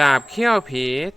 ดาบเขี้ยวพิษ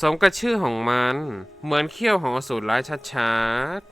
สมกับชื่อของมัน เหมือนเขี้ยวของอสูรร้ายชัดๆ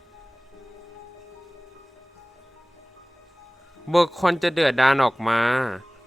บุคคลจะเดือดดานออกมา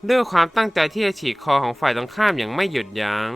ด้วยความตั้งใจที่จะฉีกคอของฝ่ายตรงข้ามอย่างไม่หยุดยัง้ง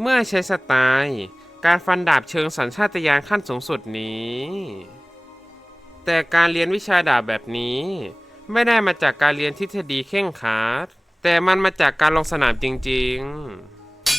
เมื่อใช้สไตล์การฟันดาบเชิงสัญชาตญาณขั้นสูงสุดนี้ แต่การเรียนวิชาดาบแบบนี้ ไม่ได้มาจากการเรียนทฤษฎีเข่งคัดแต่มันมาจากการลงสนามจริง ๆ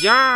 ย่า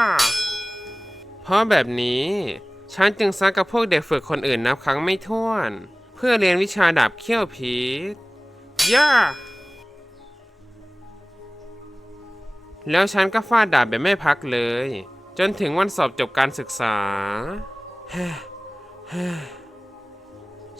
เพราะแบบนี้ ฉันจึงซักกับพวกเด็กฝึกคนอื่นนับครั้งไม่ถ้วน เพื่อเรียนวิชาดาบเขี้ยวพิษย่า แล้วฉันก็ฟาดดาบแบบไม่พักเลย จนถึงวันสอบจบการศึกษา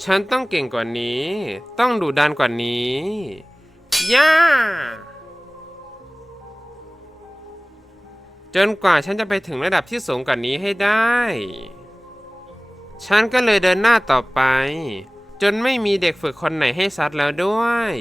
ฉันต้องเก่งกว่านี้ ต้องดุดันกว่านี้ย่า จนกว่าฉันจะไปถึงระดับที่สูงกว่านี้ให้ได้ ฉันก็เลยเดินหน้าต่อไป จนไม่มีเด็กฝึกคนไหนให้ซัดแล้วด้วย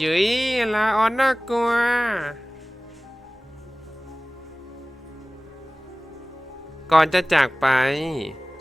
ยุยลาออนน่ากลัว ก่อนจะจากไป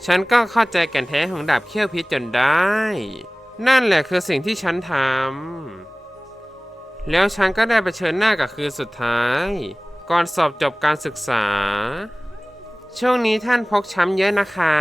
ฉันก็เข้าใจแก่นแท้ของดาบเขี้ยวพิษจนได้ นั่นแหละคือสิ่งที่ฉันทำแล้วฉันก็ได้เผชิญหน้ากับคืนสุดท้าย ก่อนสอบจบการศึกษา ช่วงนี้ท่านพกช้ำเยอะนะคะ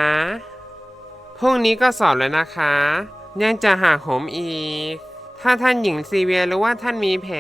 พรุ่งนี้ก็สอบแล้วนะคะ ยังจะหาโหมอีก ถ้าท่านหญิงซีเวียรู้ว่าท่านมีแผล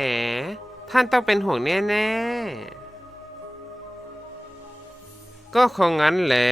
ท่านต้องเป็นห่วงแน่ๆ ก็คงงั้นแหละ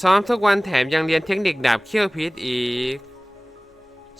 ซ้อมทุกวันแถมยังเรียนเทคนิคดาบเขี้ยวพิษอีก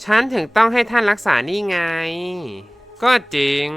ฉันถึงต้องให้ท่านรักษานี่ไง ก็จริง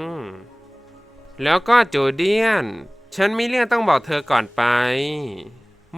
แล้วก็จูเดียน ฉันมีเรื่องต้องบอกเธอก่อนไป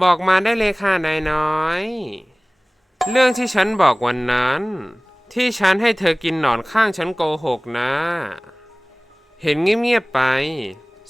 บอกมาได้เลยค่ะนายน้อย เรื่องที่ฉันบอกวันนั้น ที่ฉันให้เธอกินหนอนข้างฉันโกหกนะ เห็นเงียบๆไป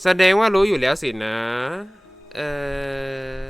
แสดงว่ารู้อยู่แล้วสินะ เออ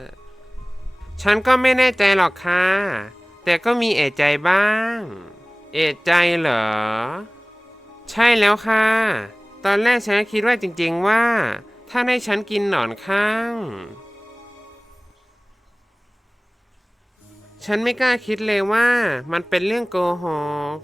ฉันก็ไม่แน่ใจหรอกค่ะ แต่ก็มีเอะใจบ้าง เอะใจเหรอ ใช่แล้วค่ะ ตอนแรกฉันคิดว่าจริงๆว่า ถ้าให้ฉันกินหนอนข้าง ฉันไม่กล้าคิดเลยว่ามันเป็นเรื่องโกหก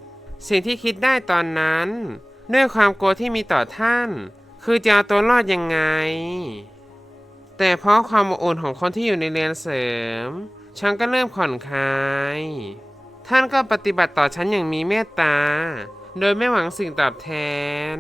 สิ่งที่คิดได้ตอนนั้น ด้วยความกลัวที่มีต่อท่าน คือจะเอาตัวรอดยังไง แต่เพราะความอบอุ่นของคนที่อยู่ในเรียนเสริม ฉันก็เริ่มผ่อนคลาย ท่านก็ปฏิบัติต่อฉันอย่างมีเมตตา โดยไม่หวังสิ่งตอบแทน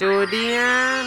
จูเดียน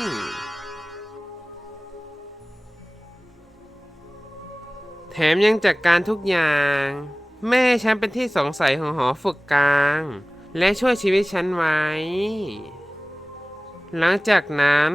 แถมยังจัดการทุกอย่าง แม่ฉันเป็นที่สงสัยของหอฝึกกลาง และช่วยชีวิตฉันไว้ หลังจากนั้น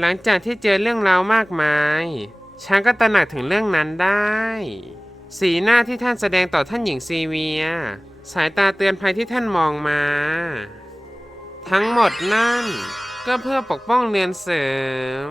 หลังจากที่เจอเรื่องราวมากมาย ฉันก็ตระหนักถึงเรื่องนั้นได้ สีหน้าที่ท่านแสดงต่อท่านหญิงซีเวีย สายตาเตือนภัยที่ท่านมองมา ทั้งหมดนั่น ก็เพื่อปกป้องเรือนเสริม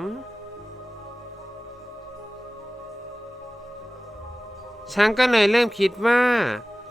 ฉันก็เลยเริ่มคิดว่า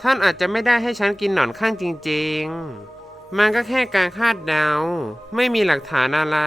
ท่านอาจจะไม่ได้ให้ฉันกินหนอนข้างจริง ๆ มันก็แค่การคาดเดา ไม่มีหลักฐานอะไร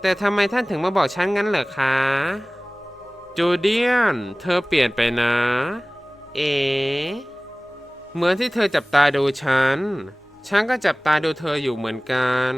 แต่ทำไมท่านถึงมาบอกฉันงั้นเหรอคะ จูเดียน เธอเปลี่ยนไปนะ เอ๋เหมือนที่เธอจับตาดูฉัน ฉันก็จับตาดูเธออยู่เหมือนกัน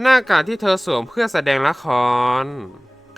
หน้ากากที่เธอสวมเพื่อแสดงละคร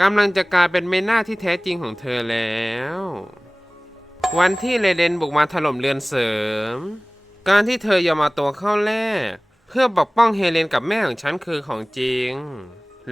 กำลังจะกลายเป็นเมน่าที่แท้จริงของเธอแล้ว วันที่เลเดนบุกมาถล่มเรือนเสริม การที่เธอยอมมาตัวเข้าแรกเพื่อปกป้องเฮเลนกับแม่ของฉันคือของจริง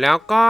แล้วก็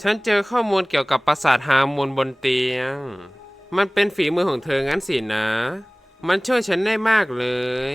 ฉันเจอข้อมูลเกี่ยวกับปราสาทฮาร์มูนบนเตียง มันเป็นฝีมือของเธองั้นสินะ มันช่วยฉันได้มากเล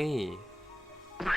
ย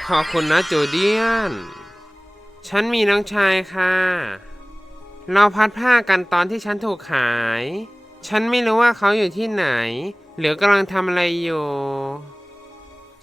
ขอบคุณนะโจเดียน ฉันมีน้องชายค่ะ เราพัดผ้ากันตอนที่ฉันถูกขาย ฉันไม่รู้ว่าเขาอยู่ที่ไหน หรือกำลังทำอะไรอยู่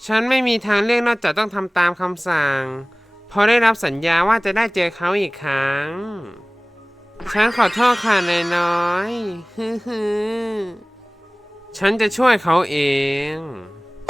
ฉันไม่มีทางเลือกนอกจากต้องทำตามคำสั่ง เพราะได้รับสัญญาว่าจะได้เจอเขาอีกครั้ง ฉันขอโทษค่ะนายน้อยฮึฮึฉันจะช่วยเขาเอง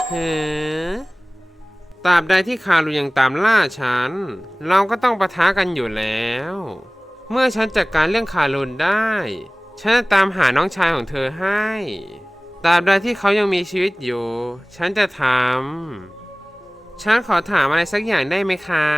เฮ้ ตราบใดที่คารุยังตามล่าฉัน เราก็ต้องปะทะกันอยู่แล้ว เมื่อฉันจัดการเรื่องคารุนได้ ฉันจะตามหาน้องชายของเธอให้ ตราบใดที่เขายังมีชีวิตอยู่ ฉันจะทำ ฉันขอถามอะไรสักอย่างได้ไหมคะ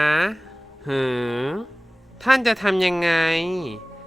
หือ ท่านจะทำยังไง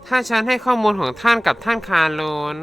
ถ้าฉันให้ข้อมูลของท่านกับท่านคาร์โลน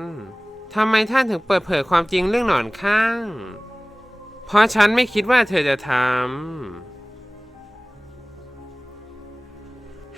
ทำไมท่านถึงเปิดเผยความจริงเรื่องหนอนข้าง เพราะฉันไม่คิดว่าเธอจะทำ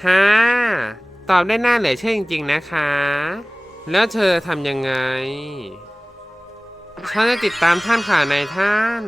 ฮ่าตอบได้น่าเหลือเชื่อจริง ๆ นะคะ แล้วเธอทำยังไง ฉันจะติดตามท่านค่ะนายท่าน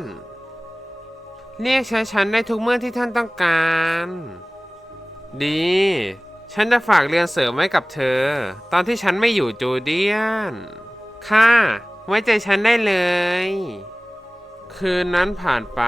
เรียกใช้ฉันได้ทุกเมื่อที่ท่านต้องการ ดี ฉันจะฝากเรียนเสริมไว้กับเธอ ตอนที่ฉันไม่อยู่จูเดียน ค่ะ ไว้ใจฉันได้เลย คืนนั้นผ่านไป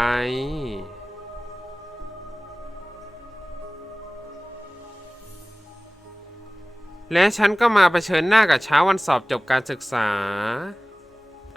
และฉันก็มาเผชิญหน้ากับเช้าวันสอบจบการศึกษา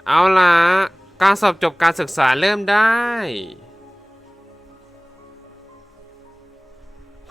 เอาละการสอบจบการศึกษาเริ่มได้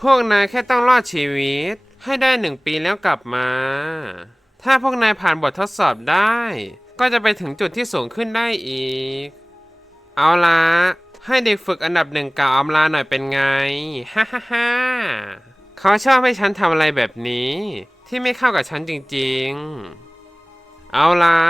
พวกนายแค่ต้องรอดชีวิต ให้ได้หนึ่งปีแล้วกลับมา ถ้าพวกนายผ่านบททดสอบได้ ก็จะไปถึงจุดที่สูงขึ้นได้อีก เอาละให้เด็กฝึกอันดับหนึ่งกล่าวอำลาหน่อยเป็นไง ฮ่าฮ่าฮ่าเขาชอบให้ฉันทำอะไรแบบนี้ ที่ไม่เข้ากับฉันจริงๆ เอาละ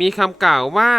มีคำกล่าวว่า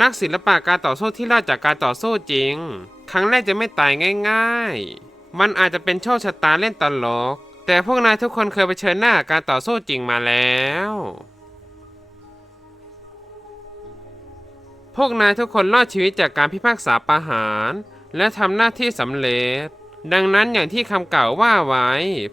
นักศิลปะการต่อสู้ที่รอดจากการต่อสู้จริง ครั้งแรกจะไม่ตายง่ายๆ มันอาจจะเป็นโชคชะตาเล่นตลก แต่พวกนายทุกคนเคยเผชิญหน้ากับการต่อสู้จริงมาแล้ว พวกนายทุกคนรอดชีวิตจากการพิพากษาประหาร และทำหน้าที่สำเร็จ ดังนั้นอย่างที่คำกล่าวว่าไว้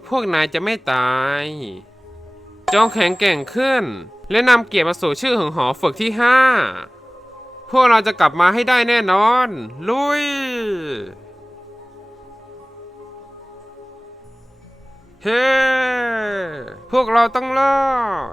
พวกนายจะไม่ตาย จงแข็งแกร่งขึ้น และนำเกียรติมาสู่ชื่อของหอฝึกที่5พวกเราจะกลับมาให้ได้แน่นอน ลุย เฮ้ พวกเราต้องรอ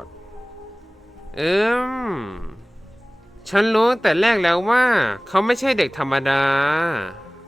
ด เอิม ฉันรู้แต่แรกแล้วว่า เขาไม่ใช่เด็กธรรมดา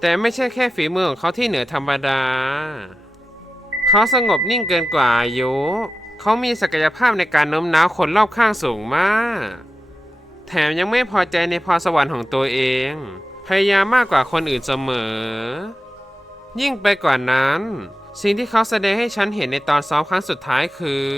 แต่ไม่ใช่แค่ฝีมือของเขาที่เหนือธรรมดา เขาสงบนิ่งเกินกว่าอายุเขามีศักยภาพในการโน้มน้าวคนรอบข้างสูงมาก แถมยังไม่พอใจในพรสวรรค์ของตัวเอง พยายามมากกว่าคนอื่นเสมอ ยิ่งไปกว่านั้น สิ่งที่เขาแสดงให้ฉันเห็นในตอนซ้อมครั้งสุดท้ายคือ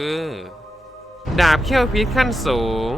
ดาบเขี้ยวพิษขั้นสูง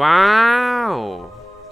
ว้าว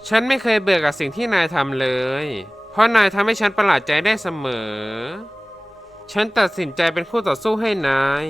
ฉันไม่เคยเบื่อกับสิ่งที่นายทำเลย เพราะนายทำให้ฉันประหลาดใจได้เสมอ ฉันตัดสินใจเป็นคู่ต่อสู้ให้นาย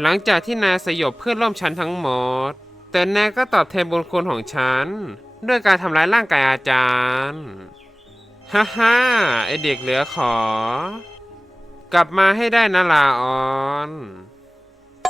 หลังจากที่นายสยบเพื่อนร่วมชั้นทั้งหมด แต่นายก็ตอบแทนบุญคุณของฉัน ด้วยการทำร้ายร่างกายอาจารย์ ฮ่าฮ่าไอเด็กเหลือขอ กลับมาให้ได้นะลาออน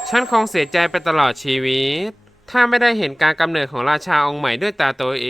ฉันคงเสียใจไปตลอดชีวิต ถ้าไม่ได้เห็นการกำเนิดของราชาองค์ใหม่ด้วยตาตัวเอ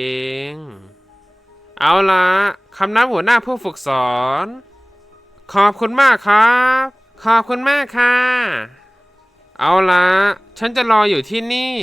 ง เอาละคำนับหัวหน้าผู้ฝึกสอน ขอบคุณมากครับ ขอบคุณมากค่ะ เอาละฉันจะรออยู่ที่นี่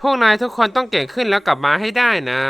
พวกนายทุกคนต้องเก่งขึ้นแล้วกลับมาให้ได้นะ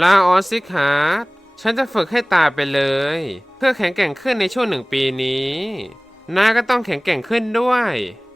ลาออนซิกฮาร์ฉันจะฝึกให้ตาไปเลย เพื่อแข็งแกร่งขึ้นในช่วงหนึ่งปีนี้ นาก็ต้องแข็งแกร่งขึ้นด้วย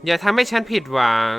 อย่าทำให้ฉันผิดหวัง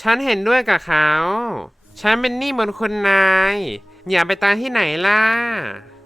ฉันเห็นด้วยกับเขา ฉันเป็นหนี้บนคุณนาย อย่าไปตายที่ไหนล่ะ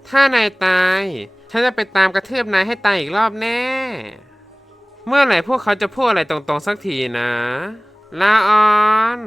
ถ้านายตาย ฉันจะไปตามกระเทือบนายให้ตายอีกรอบแน่ เมื่อไหร่พวกเขาจะพูดอะไรตรงๆสักทีนะ ลาออน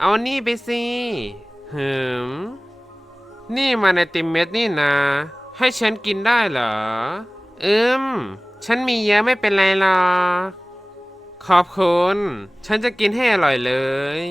เอานี่ไปสิหืม นี่มาในติมเม็ดนี่นะ ให้ฉันกินได้เหรอ อืม ฉันมีเยอะไม่เป็นไรหรอก ขอบคุณ ฉันจะกินให้อร่อยเลย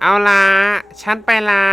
เอาละฉันไปละ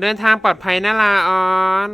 เดินทางปลอดภัยนะลาออน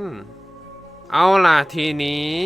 เอาล่ะทีนี้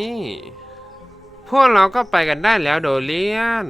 พวกเราก็ไปกันได้แล้วโดเลียน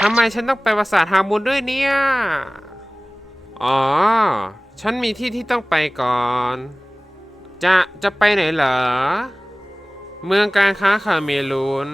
ทำไมฉันต้องไปปราสาทฮามูนด้วยเนี่ย อ๋อ ฉันมีที่ที่ต้องไปก่อน จะจะไปไหนเหรอ เมืองการค้าคาเมรูน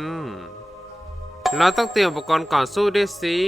เราต้องเตรียมอุปกรณ์ก่อนสู้ด้วยสิ